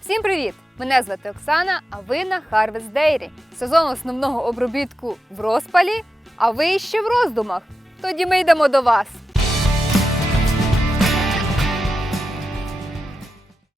Всім привіт! Мене звати Оксана, а ви на Harvest Dairy. Сезон основного обробітку в розпалі, а ви ще в роздумах. Тоді ми йдемо до вас.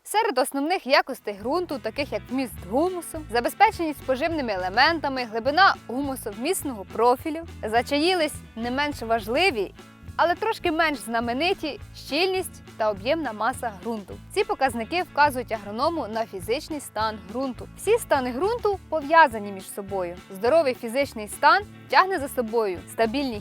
Серед основних якостей ґрунту, таких як вміст гумусу, забезпеченість поживними елементами, глибина гумусовмісного профілю, зачаїлись не менш важливі, але трошки менш знамениті щільність та об'ємна маса ґрунту. Ці показники вказують агроному на фізичний стан ґрунту. Всі стани ґрунту пов'язані між собою. Здоровий фізичний стан тягне за собою стабільні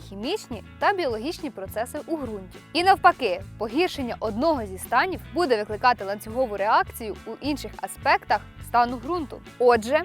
хімічні та біологічні процеси у ґрунті. І навпаки, погіршення одного зі станів буде викликати ланцюгову реакцію у інших аспектах стану ґрунту. Отже,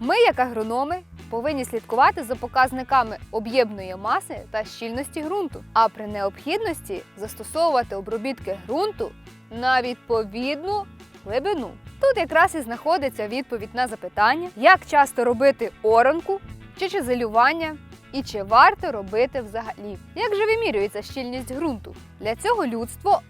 ми, як агрономи, повинні слідкувати за показниками об'ємної маси та щільності ґрунту, а при необхідності застосовувати обробітки ґрунту на відповідну глибину. Тут якраз і знаходиться відповідь на запитання, як часто робити оранку чи чизелювання, і чи варто робити взагалі. Як же вимірюється щільність ґрунту? Для цього людство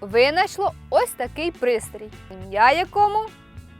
винайшло ось такий пристрій, ім'я якому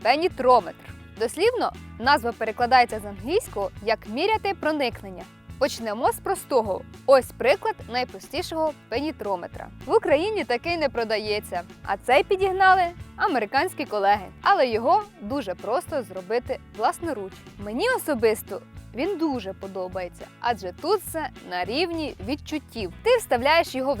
пенітрометр. Дослівно назва перекладається з англійського як міряти проникнення. Почнемо з простого. Ось приклад найпростішого пенітрометра. В Україні такий не продається, а цей підігнали американські колеги. Але його дуже просто зробити власноруч. Мені особисто він дуже подобається, адже тут все на рівні відчуттів. Ти вставляєш його в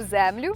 землю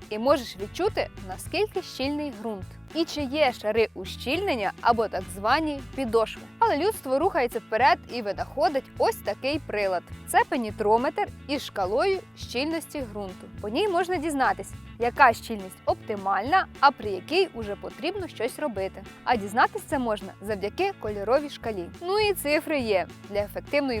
і можеш відчути, наскільки щільний ґрунт. І чи є шари ущільнення або так звані підошви. Але людство рухається вперед і винаходить ось такий прилад. Це пенітрометр із шкалою щільності ґрунту. По ній можна дізнатись, яка щільність оптимальна, а при якій уже потрібно щось робити. А дізнатись це можна завдяки кольоровій шкалі. Ну і цифри є для ефективної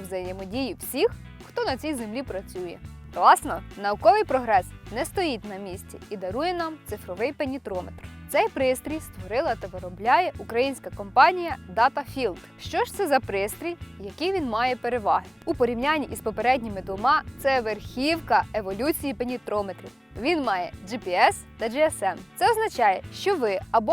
взаємодії всіх, хто на цій землі працює. Класно, науковий прогрес не стоїть на місці і дарує нам цифровий пенітрометр. Цей пристрій створила та виробляє українська компанія DataField. Що ж це за пристрій, які він має переваги? У порівнянні із попередніми двома це верхівка еволюції пенітрометрів. Він має GPS та GSM. Це означає, що ви або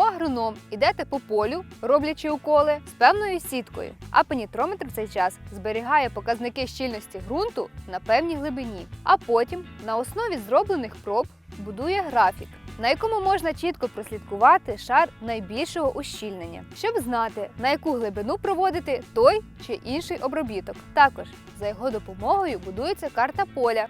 агроном ідете по полю, роблячи уколи з певною сіткою, а пенітрометр в цей час зберігає показники щільності ґрунту на певній глибині, а потім на основі зроблених проб будує графік на якому можна чітко прослідкувати шар найбільшого ущільнення, щоб знати, на яку глибину проводити той чи інший обробіток. Також за його допомогою будується карта поля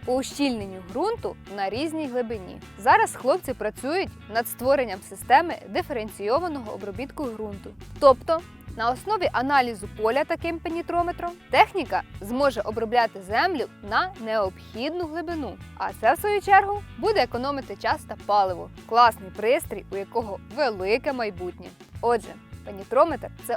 по ущільненню ґрунту на різній глибині. Зараз хлопці працюють над створенням системи диференційованого обробітку ґрунту. Тобто на основі аналізу поля таким пенітрометром техніка зможе обробляти землю на необхідну глибину. А це, в свою чергу, буде економити час та паливо. Класний пристрій, у якого велике майбутнє. Отже, пенітрометр це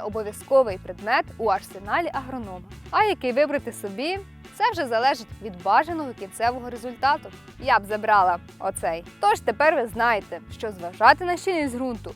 обов'язковий предмет у арсеналі агронома. А який вибрати собі, це вже залежить від бажаного кінцевого результату. Я б забрала оцей. Тож тепер ви знаєте, що зважати на щільність ґрунту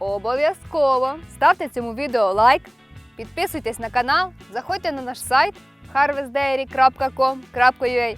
Обов'язково ставте цьому відео лайк, підписуйтесь на канал, заходьте на наш сайт harvestdairy.com.ua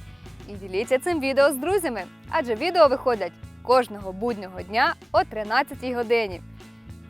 і діліться цим відео з друзями, адже відео виходять кожного буднього дня о 13 годині.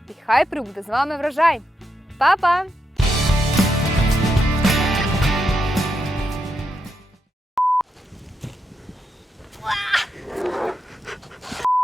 І хай прибуде з вами врожай! Па-па!